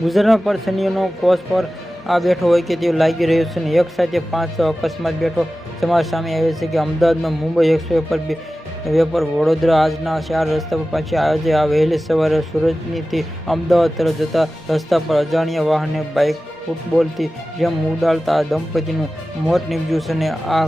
ગુજરાતમાં પર શનિનો કોષ પર આ બેઠો હોય કે તેવું લાગી રહ્યું છે અને એક સાથે પાંચ અકસ્માત બેઠો સમાજ સામે આવે છે કે અમદાવાદમાં મુંબઈ એક્સપ્રેસ પર વેપર વડોદરા આજના ચાર રસ્તા પર પાછી આજે આ વહેલી સવારે સુરતનીથી અમદાવાદ તરફ જતા રસ્તા પર અજાણ્યા વાહને બાઇક, ફૂટબોલથી જેમ ઉડાડતા આ દંપતીનું મોત નીપજ્યું છે અને આ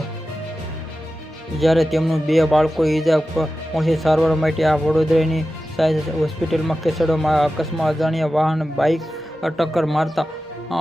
જ્યારે તેમનું બે બાળકો ઈજા પહોંચી સારવાર માટે આ વડોદરાની સાયન્સ હોસ્પિટલમાં કેસડોમાં અકસ્માત, અજાણ્યા વાહન, બાઇક ટક્કર મારતા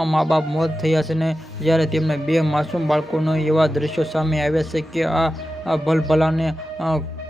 મા બાપ મોત થયા છે ને જ્યારે તેમના બે માસૂમ બાળકોનો એવા દ્રશ્યો સામે આવ્યા છે કે આ ભલભલાને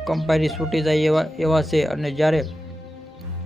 કંપારી છૂટી જાય એવા એવા છે અને જ્યારે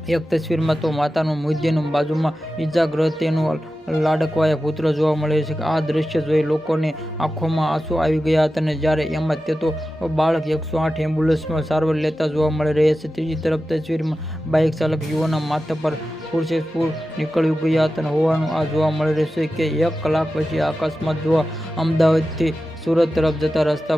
એક તસવીરમાં તો માતાનું મૃતદેહનું બાજુમાં ઈજાગ્રસ્ત તેનું લાડકવાયા પુત્ર જોવા મળે છે આ દ્રશ્ય જોઈ લોકોની આંખોમાં આંસુ આવી ગયા હતા અને જ્યારે એમાં તે તો બાળક એકસો આઠ એમ્બ્યુલન્સમાં સારવાર લેતા જોવા મળી રહ્યા છે. ત્રીજી તરફ તસવીરમાં બાઇક ચાલક યુવાના માથા પર ફોર્સેસફુલ નીકળ્યું ગયા હતા હોવાનું આ જોવા મળી રહ્યું છે કે એક કલાક પછી અકસ્માત જોવા અમદાવાદથી સુરત તરફ જતા રસ્તા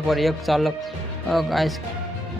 પર એક ચાલક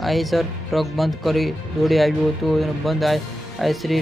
આઈસર ટ્રક બંધ કરી દોડી આવ્યું હતું અને બંધ આઈ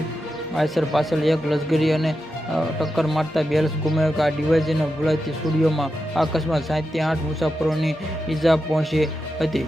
આયસર પાછળ એક લશ્કરી અને ટક્કર મારતા બેલેન્સ ગુમાવ્યો કે આ ડિવાઇસને ભૂલાતી સ્ટુડિયોમાં આ અકસ્માત સાતથી આઠ મુસાફરોની ઈજા પહોંચી હતી.